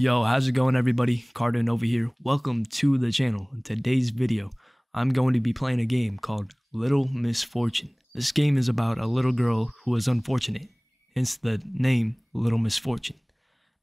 Yo, how's it going everybody? Carta over here. Welcome to the channel. In today's video, I'm going to be playing a game called Little Misfortune. This game is about a little girl who is unfortunate, hence the name Little Misfortune.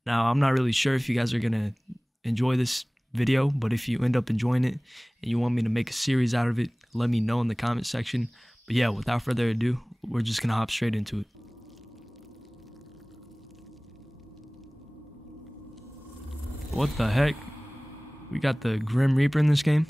Now, I'm not really sure if you guys are going to enjoy this video, but if you end up enjoying it and you want me to make a series out of it, let me know in the comment section. But yeah, without further ado, we're just going to hop straight into it. What the heck? We got the Grim Reaper in this game?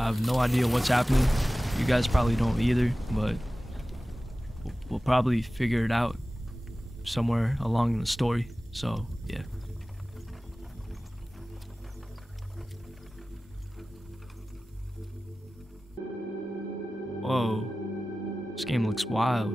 I have no idea what's happening. You guys probably don't either, but we'll probably figure it out somewhere along the story. So, yeah. Whoa. This game looks wild.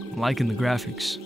I'm liking the graphics.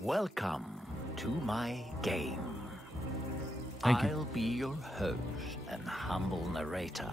Welcome to my game. Thank you. I'll be your host and humble narrator.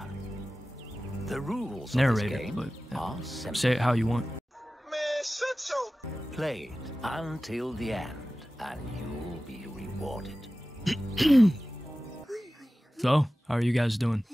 The rules Narrate of this it, game but, yeah. are simple. Say it how you want. Man, shut your Play it until the end, and you'll be rewarded. So, how are you guys doing?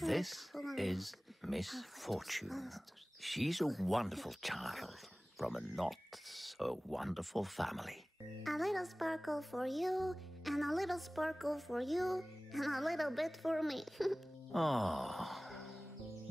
This is Miss Fortune. She's a wonderful child from a not so wonderful family. A little sparkle for you, and a little sparkle for you, and a little bit for me. Oh,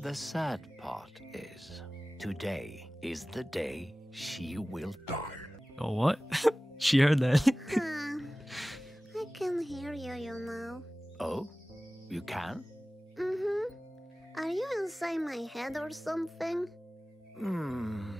the sad part is today is the day she will die. Oh, what? she heard that. Ah, I can hear you, you know. Oh, you can? Mm-hmm. Are you inside my head or something? Hmm.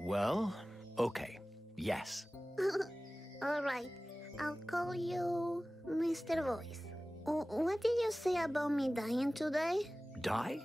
Well, okay. Yes. All right. I'll call you Mr. Voice. W- what did you say about me dying today? Die?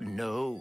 No.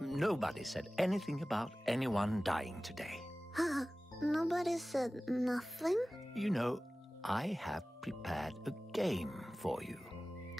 Nobody said anything about anyone dying today. Huh? Nobody said nothing? You know, I have prepared a game for you.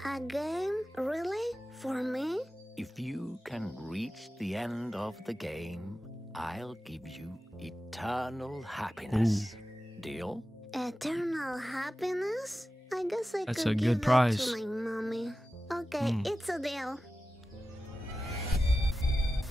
A game? Really? For me? If you can reach the end of the game, I'll give you eternal happiness. Deal? Eternal happiness? I guess I That's could a good give that prize. to my mommy. Okay, Hmm. it's a deal.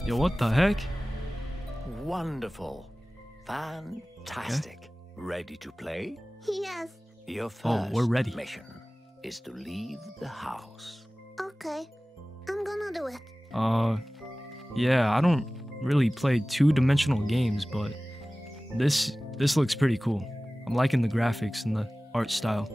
Yo, what the heck? Wonderful. Fantastic. Ready to play? Yes. Your first Oh, we're ready. mission is to leave the house. Okay. I'm gonna do it. Uh, yeah, I don't really play two-dimensional games, but this this looks pretty cool. I'm liking the graphics and the art style.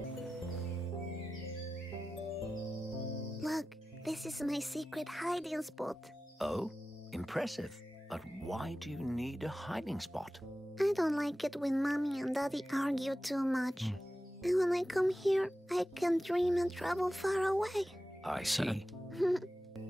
This is my secret hiding spot. Oh, impressive. But why do you need a hiding spot? I don't like it when mommy and daddy argue too much. Hmm. And when I come here, I can dream and travel far away. I Sad. see.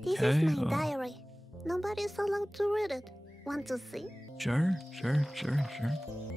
this Okay, is my uh. diary. Nobody's allowed to read it. Want to see? Sure, sure, sure, sure.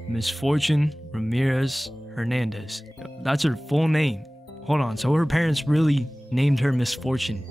Misfortune Ramirez Hernandez. That's her full name. Hold on, so her parents really named her Misfortune.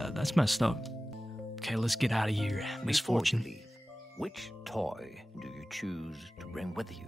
Uh, that's messed up. Okay, let's get out of here. Before you Misfortune. leave, which toy do you choose to bring with you?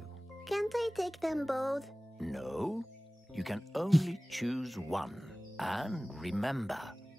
Can't I take them both? No, you can only choose one. And remember,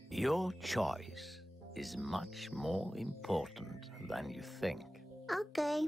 your choice is much more important than you think. Okay.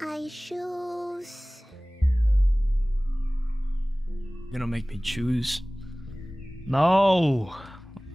I choose. You're gonna make me choose. No!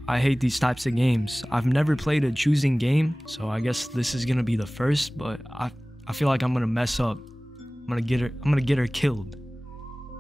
I hate these types of games. I've never played a choosing game, so I guess this is gonna be the first, but I I feel like I'm gonna mess up. I'm gonna get her I'm gonna get her killed.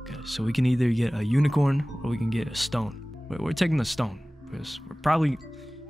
Okay, so we can either get a unicorn or we can get a stone. We're, we're taking the stone. Because we're probably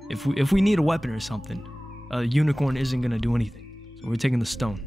if we if we need a weapon or something, a unicorn isn't gonna do anything. So we're taking the stone.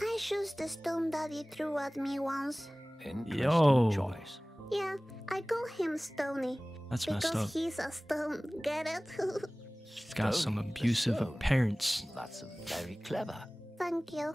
I choose the stone daddy threw at me once. Interesting Yo. choice. Yeah, I call him Stony. That's messed up. Because he's a stone. Get it? he's got some abusive stone. parents. That's very clever. Thank you.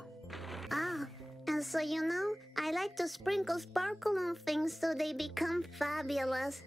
Ah, and so you know, I like to sprinkle sparkle on things so they become fabulous.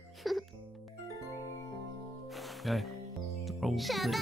Okay. Throw Shut glitter.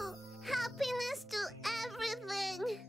Oh, happiness to everything.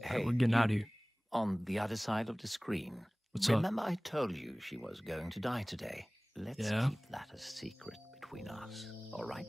Hey, we're getting you out of here. On the other side of the screen. What's up? Uh Remember I told you she was going to die today? Let's Yeah. keep that a secret between us, all right?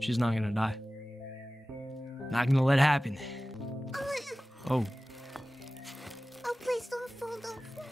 She's not gonna die. Not gonna let it happen. Oh, Oh, oh, please don't fall, don't fall.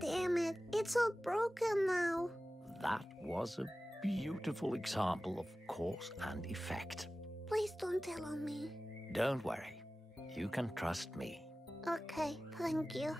Damn it, it's all broken now. That was a beautiful example of cause and effect. Please don't tell on me. Don't worry. You can trust me. Okay, thank you.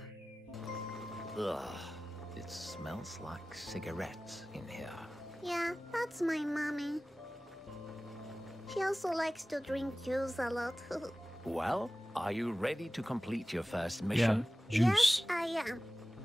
Ugh. It smells like cigarettes in here. Yeah, that's my mommy. She also likes to drink juice a lot. Well, are you ready to complete your first mission? yeah. mission? Juice. Yes, I am.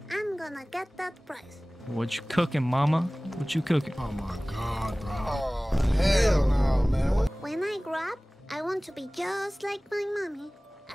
I'm gonna get that prize. What you cooking, mama? What you cooking? Oh my god, bro. Oh, hell no, man. When I grow up, I want to be just like my mommy,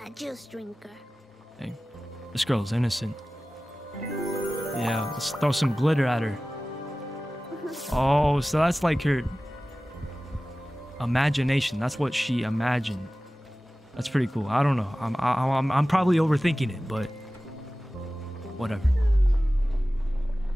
a juice drinker. Hey, this girl's innocent. Yeah, let's throw some glitter at her. Oh, so that's like her imagination. That's what she imagined. That's pretty cool. I don't know. I'm I, I'm I'm probably overthinking it, but whatever.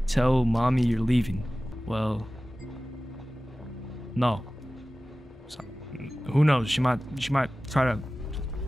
Tell mommy you're leaving. Well, no. So, who knows? She might she might try to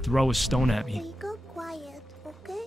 throw a stone at me. Hey, go quiet, okay?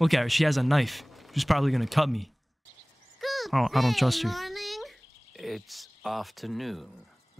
Look at her. She has a knife. She's probably gonna cut me. Good I don't- I don't trust her. morning. It's afternoon,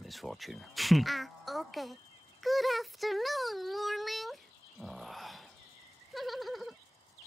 Misfortune. ah, okay. Good afternoon, morning.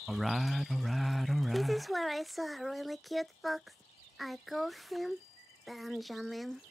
All right, all right, all This is where I saw a really cute fox. I call him Benjamin.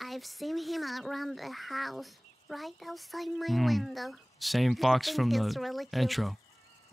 I've seen him around the house, right outside my Hmm. window. Same fox from the really intro.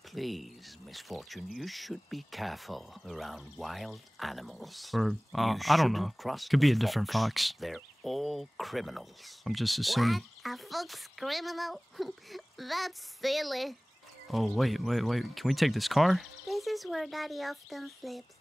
Please, Misfortune, you should be careful around wild animals. Or uh, I don't know. Could be a a different fox. They're all criminals. I'm just assuming. What? A fox criminal? That's silly. Oh wait, wait, wait. Can we take this car? This is where Daddy often sleeps.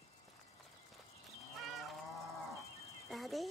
Daddy?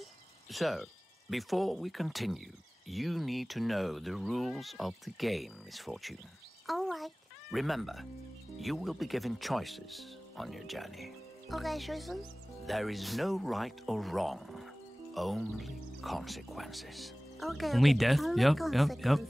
So, before we continue, you need to know the rules of the game, Misfortune. All right. Remember, you will be given choices on your journey. Okay, choices? There is no right or wrong, only consequences. Okay. Only okay. death? Only Yep, yep, yep.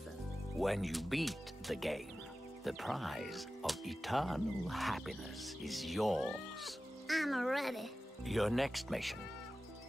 When you beat the game, the prize of eternal happiness is yours. I'm ready. Your next mission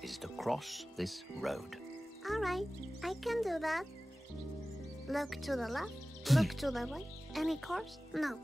is to cross this road. All right, I can do that. Look to the left, look to the right. Any cars? No.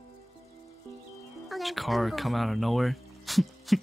Okay. This car I'm come out of nowhere. okay.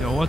Yo, what?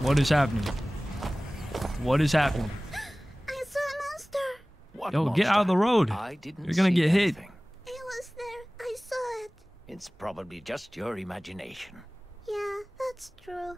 What is happening? What is happening? I saw a monster. What Yo, get out of the road. I didn't You're gonna see get hit. anything. It was there. I saw it. It's probably just your imagination. Yeah, that's true.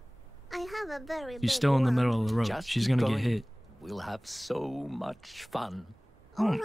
I have a very. She's still in the middle of the road. Just She's gonna going. get hit. We'll have so much fun. All Hmm.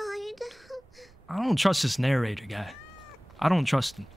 I don't trust this narrator guy. I don't trust him.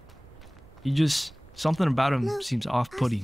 He just something about him Look, seems off-putting.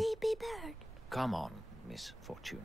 Come on, Miss Fortune.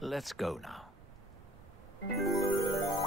Let's go now.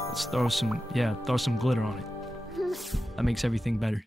Let's throw some, yeah, throw some glitter on it. That makes everything better.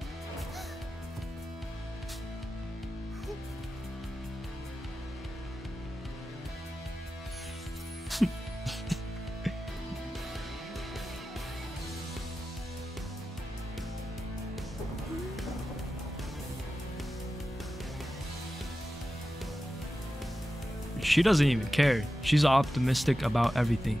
She doesn't even care. She's optimistic about everything.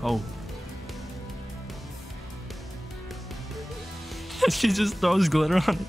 Oh. she just throws glitter on it.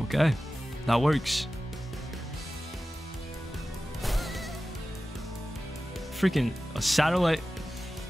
Okay. That works. freaking a satellite.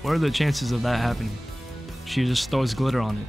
What are the chances of that happening? She just throws glitter on it.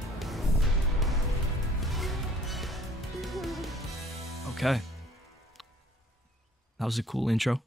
Okay. That was a cool intro.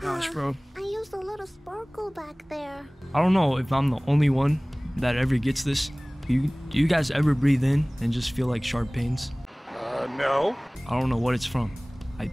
Gosh, bro. I used a little sparkle back there. I don't know if I'm the only one that ever gets this. Do you, do you guys ever breathe in and just feel like sharp pains? Uh, no. I don't know what it's from. I.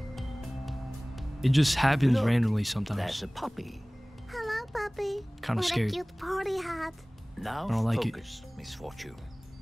It just happens Look, randomly sometimes. sometimes. a puppy. Hello, puppy. Kinda what scary. a cute party hat. Now I don't like it. focus, Miss Fortune.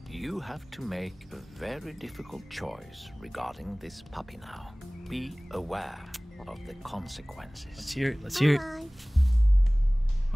You have to make a very difficult choice regarding this puppy now. Be aware of the consequences. Let's consequences. hear it. Let's hear it.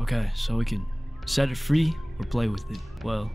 Okay, so we can set it free or play with it. Well,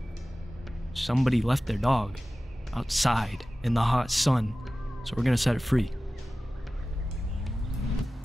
somebody left their dog outside in the hot sun, so we're gonna set it free.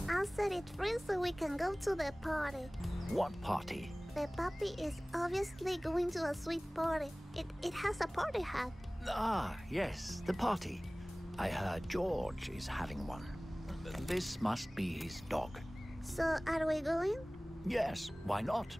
I'll set it free so we can go to the party. What party? The puppy is obviously going to a sweet party. It it has a party hat. Ah, yes, the party. I heard George is having one. This must be his dog. So are we going? Yes, why not?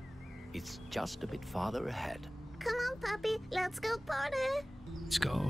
It's just a bit farther ahead. Come on, puppy. Let's go party. Let's go.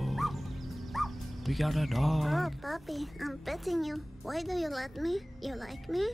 We got a dog. Oh, puppy, I'm petting you. Why do you let me? You like me?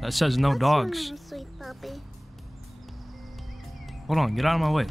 That says no What's your dogs. name, sweet puppy? Hold on, get out of my way.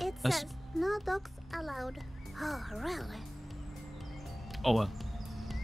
It That's- says no dogs allowed. Oh, really? Oh well.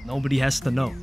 Nobody has to know.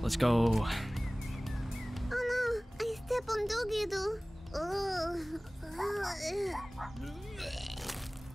Let's go. Oh no, I step on Doogie Doo. Oh,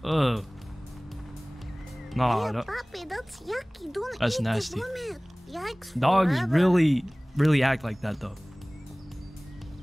Ugh. Nah, yeah, puppy, that's yucky. Don't That's nasty. dogs forever. really, really act like that though.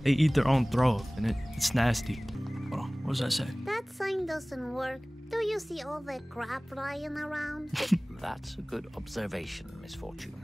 They eat their own throw up, and it, it's nasty. Hold on, what does that say? That sign doesn't work. Do you see all the crap lying around? That's a good observation, Miss Fortune.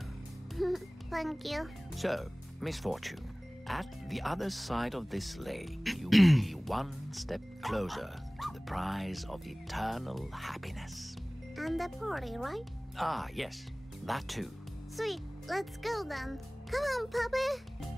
Thank you. So, Miss Fortune, at the other side of this lake, you will be one step closer to the prize of eternal happiness. And the party, right? Ah, yes, that too. Sweet. Let's go then. Come on, puppy.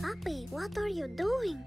Puppy, what are you doing?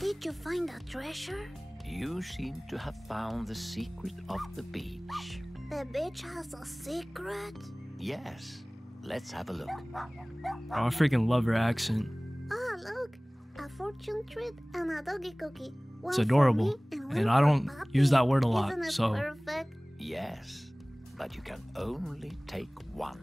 Did you find a treasure? You seem to have found the secret of the beach. The beach has a secret? Yes, let's have a look. Oh, I freaking love her accent. Oh, look. A fortune treat and a doggy cookie. One It's adorable, and, and I don't Puppy. use that word a lot, Isn't it so- perfect? Yes, but you can only take one.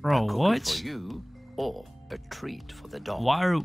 Bro, what? For you, or a treat for the dog. Why are,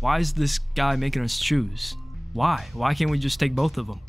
why is this guy making us choose? Why? Why can't we just take both of them?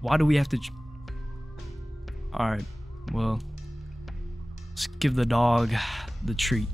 Why do we have to? All right, well, let's give the dog the treat.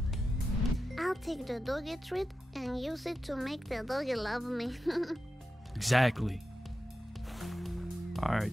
I'll take the doggy treat and use it to make the doggy love me. Exactly. All right.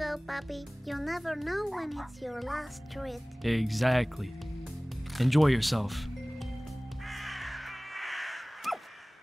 Here you go, puppy. You'll never know when it's your last treat. Exactly. Enjoy yourself.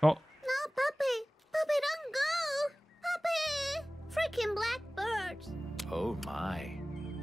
Oh, No, puppy! Puppy, don't go! Puppy! Freaking blackbirds! Oh my.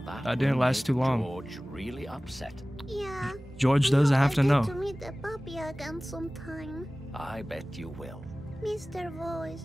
That, That didn't last too long. George really upset. Yeah. George doesn't hope have to get know. to meet the puppy again sometime. I bet you will. Mr. Voice,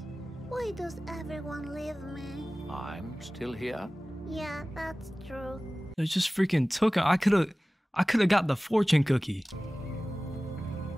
why does everyone leave me? I'm still here. Yeah, that's true. They just freaking took it. I could have, I could have got the fortune cookie.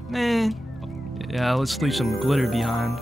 Man. Yeah, let's leave some glitter behind.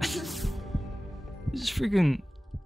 just freaking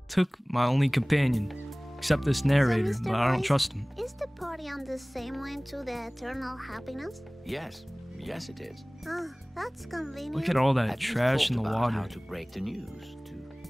took my only companion, except this narrator, Mr. but I don't Voice, trust him. Is the party on the same way to the eternal happiness? Yes, yes it is. Oh, that's convenient. Look at all that Have trash in the water. How to break the news to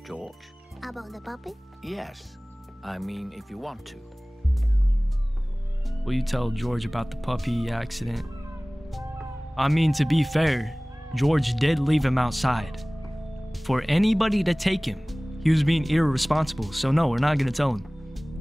George? About the puppy? Yes. I mean, if you want to. Will you tell George about the puppy accident? I mean, to be fair, George did leave him outside. For anybody to take him, he was being irresponsible. So no, we're not gonna tell him.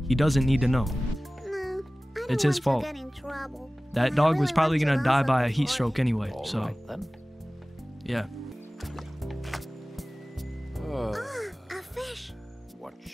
He doesn't need to know. No, I don't It's his want fault. to get in trouble. That I dog really was probably want to gonna die by a the heat stroke anyway. All So right then. yeah.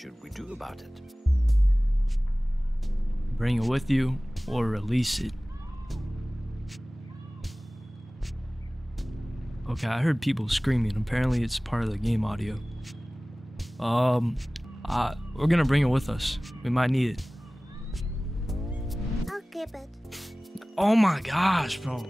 Should we do about it? Bring it with you or release it. Okay, I heard people screaming. Apparently, it's part of the game audio. Um, uh, we're gonna bring it with us. We might need it. I'll keep it. Oh my gosh, bro.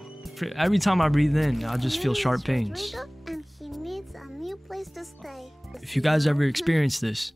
Every time I breathe in, I just feel sharp pains. And he needs a new place to stay. If you guys ever experience this,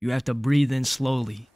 you have to breathe in slowly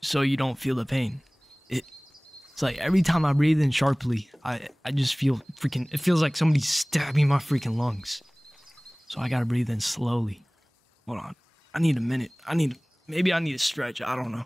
so you don't feel the pain. It it's like every time I breathe in sharply, I I just feel freaking it feels like somebody's stabbing my freaking lungs. So I got to breathe in slowly. Hold on. I need a minute. I need maybe I need to stretch. I don't know.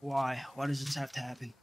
Why? Why does this have to happen?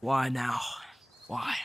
Why now? Why?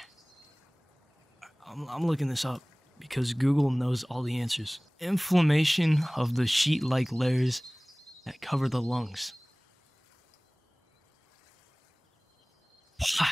I'm, I'm looking this up because Google knows all the answers. Inflammation of the sheet like layers that cover the lungs. Why?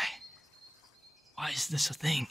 Why is this a thing?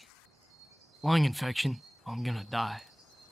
Lung infection. I'm gonna die.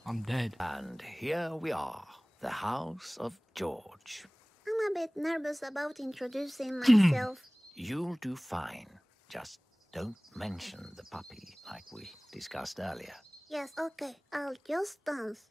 I'm dead. And here we are, the house of George. I'm a bit nervous about introducing myself. You'll do fine. Just don't mention the puppy like we discussed earlier. Yes, okay. I'll just dance.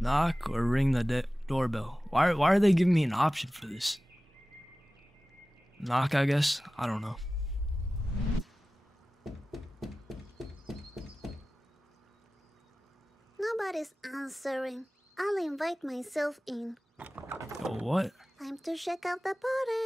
Knock or ring the de- doorbell. Why, why are they giving me an option for this? Knock, I guess? I don't know. Nobody's answering. I'll invite myself in. What? Time to check out the party.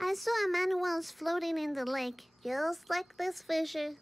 I saw a man once floating in the lake, just like this fisher.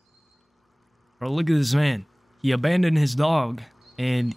Bro, look at this man. He abandoned his dog and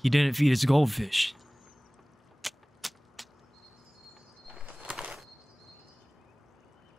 he didn't feed his goldfish.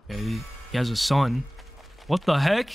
Okay, he he has a son. What the heck?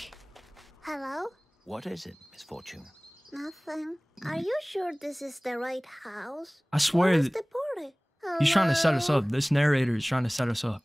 Hello? What is it, Miss Fortune? Nothing. Are you sure this is the right house? I swear Where's that the party? he's trying to set us up. This narrator is trying to set us up.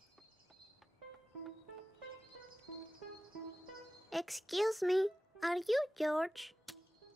Excuse me. Are you George?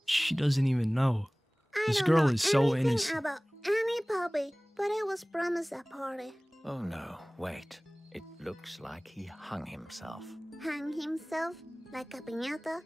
She doesn't even know. I This don't girl know is so anything innocent. about any puppy, but I was promised a party. Oh no, wait. It looks like he hung himself. Hang himself like a piñata?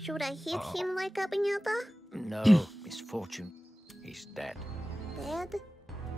Should I hit Oh. him like a piñata? No, misfortune. He's dead. Dead?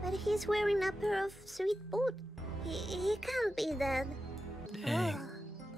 But he's wearing a pair of sweet boots. He, he can't be dead. Dang.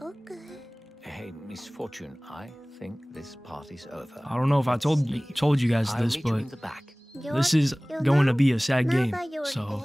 Oh, okay. Hey, Miss Fortune, I think this party's over. I don't know if I told you told you guys this, but in the back. this is going to be a sad game. So,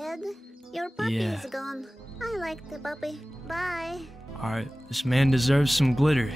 your puppy yeah. is gone. I like the puppy. Bye. all right, this man deserves some glitter.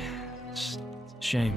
It's a shame.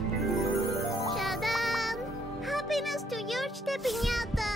Shadan! Happiness to George Piñata!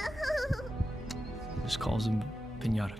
Just calls him pinata.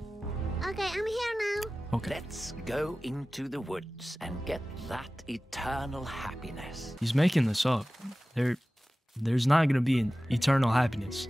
okay, I'm here now. Okay. Let's go into the woods and get that eternal happiness. He's making this up. There, there's not gonna be an eternal happiness.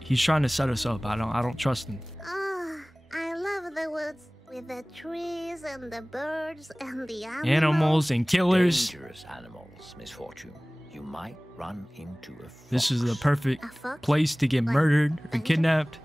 He's trying to set us up. I don't. I don't trust him. Ah, I love the woods with the trees and the birds and the animals. Animals and killers. Dangerous animals, Miss Fortune. You might run into a fox. This is the perfect place to get Like murdered or kidnapped.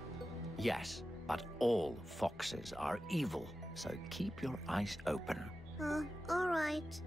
Yes, but all foxes are evil, so keep your eyes open. Oh, alright.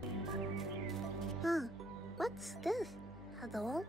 Huh, what's this? A doll?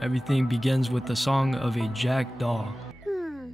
Everything begins with the song of a jackdaw. Hmm,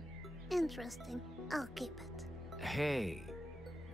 interesting. I'll keep it. Hey,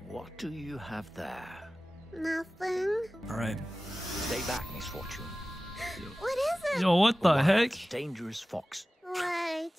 what do you have there? Nothing? All right. Stay back, Miss Fortune. What is it? Yo, what the A heck? Dangerous fox. Wait, I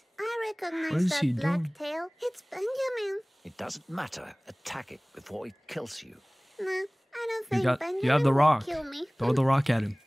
recognize that he black doing? tail. It's Benjamin. It doesn't matter. Attack it before it kills you. Nah, I don't think got- Benjamin you have the will rock. kill me. Throw the rock at him.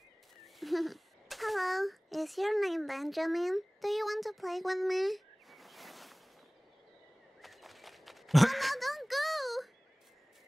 Hello, is your name Benjamin? Do you want to play with me? oh no, don't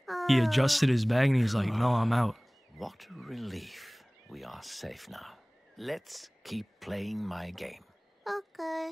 go! He adjusted his bag and he's like, "No, I'm out." Ah, what a relief. We are safe now. Let's keep playing my game. Okay.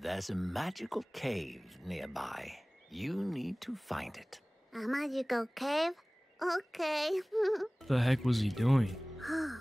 There's a magical cave nearby. You need to find it. A magical cave? Okay. What the heck was he doing?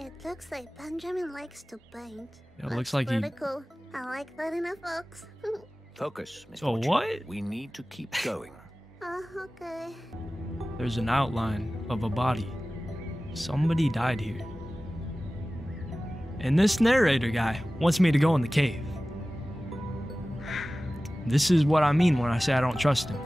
It looks like Benjamin likes to paint. Yeah, it looks like he. pretty cool. I like that in a fox. Focus, Miss Oh, Fortune. what? We need to keep going. oh, okay. There's an outline of a body. Somebody died here. And this narrator guy wants me to go in the cave. This is what I mean when I say I don't trust him.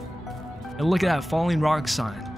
And look at that falling rock sign.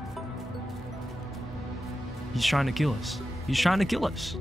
He's trying to kill us. He's trying to kill us.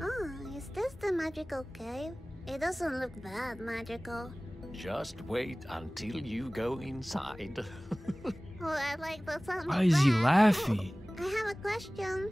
Oh, is this the magical cave? It doesn't look that magical. Just wait until you go inside. Oh, I like the sound Why of is he laughing? I have a question.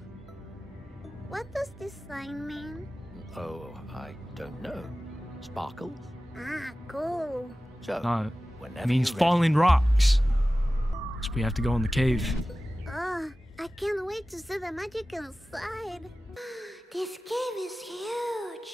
What does this sign mean? oh, I don't know. Sparkles? Ah, cool. So, No, it means falling rocks. So we have to go in the cave. Oh, I can't wait to see the magic inside. this cave is huge.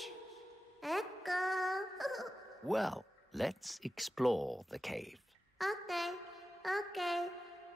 Echo. Well, let's explore the cave. okay, okay,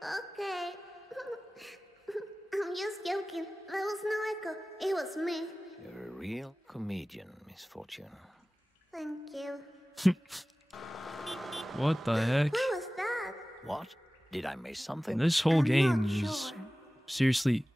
okay. I'm just joking. There was no echo. It was me. You're a real comedian, Miss Fortune. Thank you. What the heck? What was that? What? Did I miss something? This whole I'm game not is sure. seriously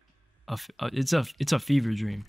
a f- uh, it's a it's a fever dream.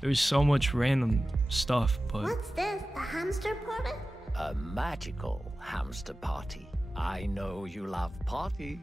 There's so much random stuff, but What's this? A hamster party? A magical hamster party. I know you love parties.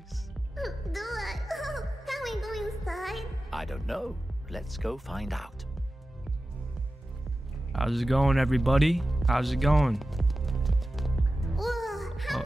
Do I? Can we go inside? I don't know. Let's go find out. how's it going, everybody? How's it going?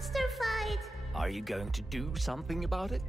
Whoa, hamster fight! Are you going to do something about it?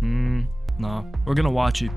Hmm, no, we're gonna watch it.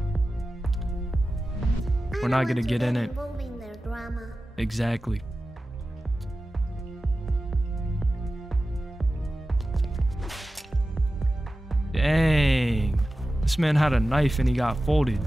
I We're don't gonna get in it. their. Exactly. Dang, this man had a knife and he got folded.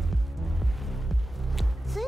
See?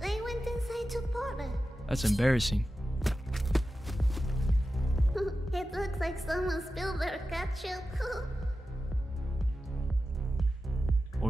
They went inside to party. That's embarrassing.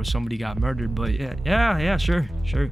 Somebody got murdered, but yeah, yeah, yeah, sure, sure.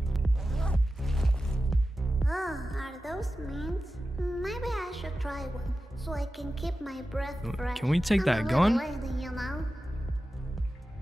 oh, are those mints? Maybe I should try one so I can keep my breath fresh. can we take I'm that gun? lady, you know?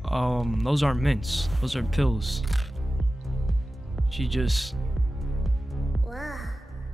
Um, those aren't mints. Those are pills. She just Wow,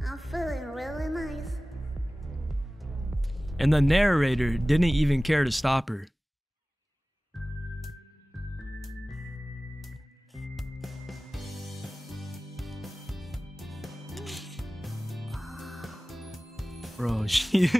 I'm feeling really nice. and the narrator didn't even care to stop her. Bro, she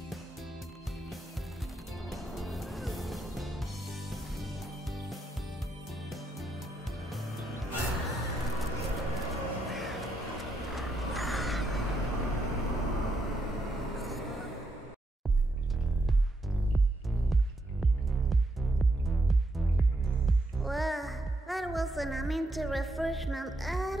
that wasn't a minty refreshment at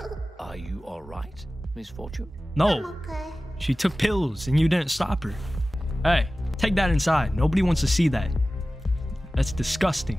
all. Are you all right, Miss Fortune? I'm No, okay. she took pills and you didn't stop her. Hey, take that inside. Nobody wants to see that. That's disgusting.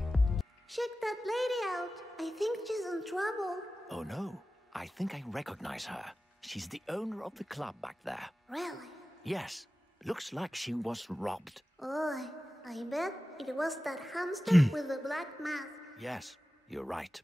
Check that lady out. I think she's in trouble. Oh no, I think I recognize her. She's the owner of the club back there. Really? Yes, looks like she was robbed. Oh, I bet it was that hamster with the black mask. Yes, you're right.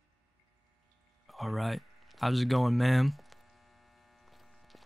All right. How's it going, ma'am?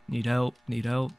Need help? Need help?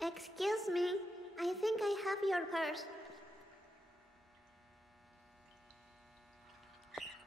Excuse me, I think I have your purse.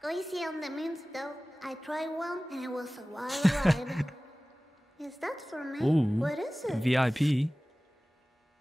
Go easy on the mints though. I tried one and it was a wild ride. is that for me? Ooh. What is it? VIP.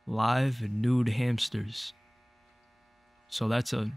Live nude hamsters. So that's a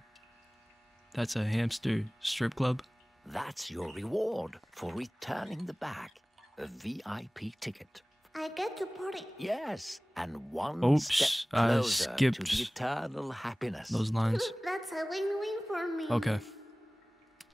that's a hamster strip club. That's your reward for returning the bag. A VIP ticket. I get to party. Yes, and one Oops, step I closer to skipped the eternal happiness. Those lines. That's a win-win for me. Okay.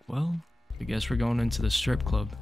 Well, I guess we're going into the strip club.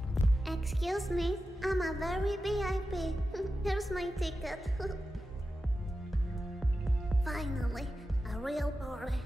Excuse me, I'm a very VIP. Here's my ticket. Finally, a real party.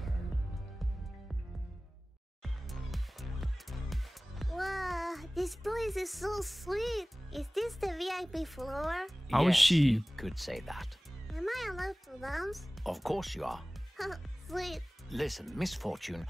This place is so sweet. Is this the VIP floor? How is Yes, she- You could say that. Am I allowed to dance? Of course you are. sweet. Listen, Miss Fortune,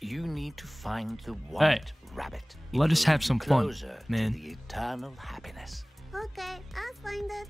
you need to find the white rabbit. Let us have some you fun, closer to man. the eternal happiness. Okay, I'll find it.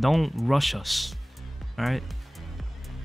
Don't rush us. All right.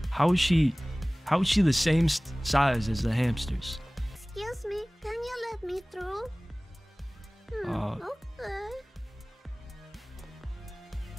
How is she? How is she the same size as the hamsters? Let me through? Hmm, Uh, okay.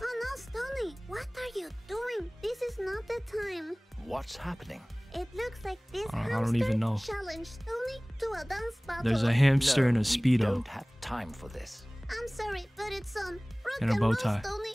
Oh no, Stony, what are you doing? This is not the time. What's happening? It looks like this I don't- I don't even know. challenged Stony to a dance battle. There's a hamster no, in a we speedo don't have time for this. I'm sorry, but it's on. Rock And a bow tie. Stony.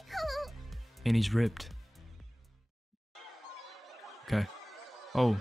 and he's ripped. Okay. Oh.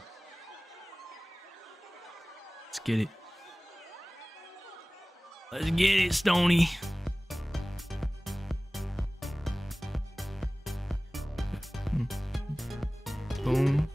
Let's get it. Let's get it, Stony. Boom,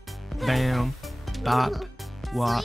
bam, bop, wop.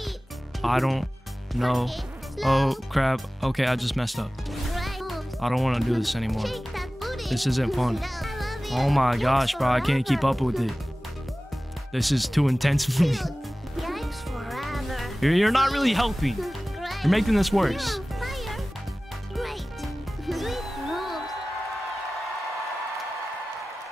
I don't know. Oh crap. Okay, I just messed up. I don't want to do this anymore. Shake that booty. This isn't fun. I love you. Oh my gosh, bro, I can't keep up with it. This is too intense for me. Cute. Yikes forever. You're, you're not really helping. You're making this worse.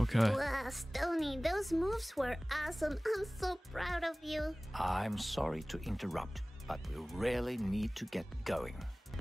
Okay. Wow, Stony, those moves were awesome. I'm so proud of you. I'm sorry to interrupt, but we really need to get going.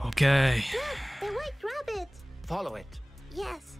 Okay. The white rabbit. Follow it. Yes.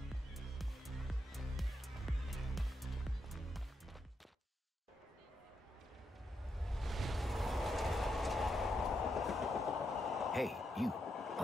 Hey, you, on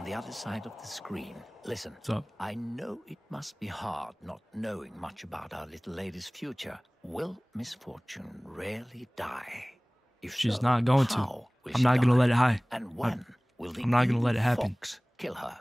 the other side of the screen. Listen. What's up? I know it must be hard not knowing much about our little lady's future. Will Miss Fortune really die? If She's so, not going to. I'm not gonna let it hide. And when will the I'm not gonna let it happen. fox kill her?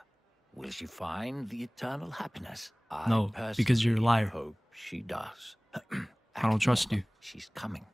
Will she find the eternal happiness? I No, because you're a liar. Hope she does. I don't trust normal. you. She's coming.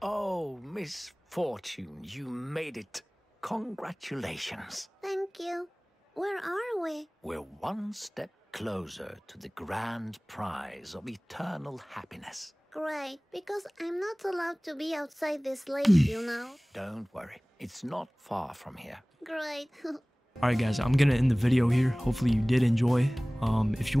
Oh, Miss Fortune, you made it. Congratulations. Thank you. Where are we? We're one step closer to the grand prize of eternal happiness. Great, because I'm not allowed to be outside this lake, you know. Don't worry, it's not far from here. Great. Alright guys, I'm gonna end the video here. Hopefully you did enjoy. Um, if you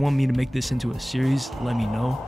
want me to make this into a series, let me know.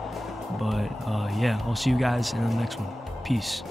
But uh, yeah, I'll see you guys in the next one. Peace.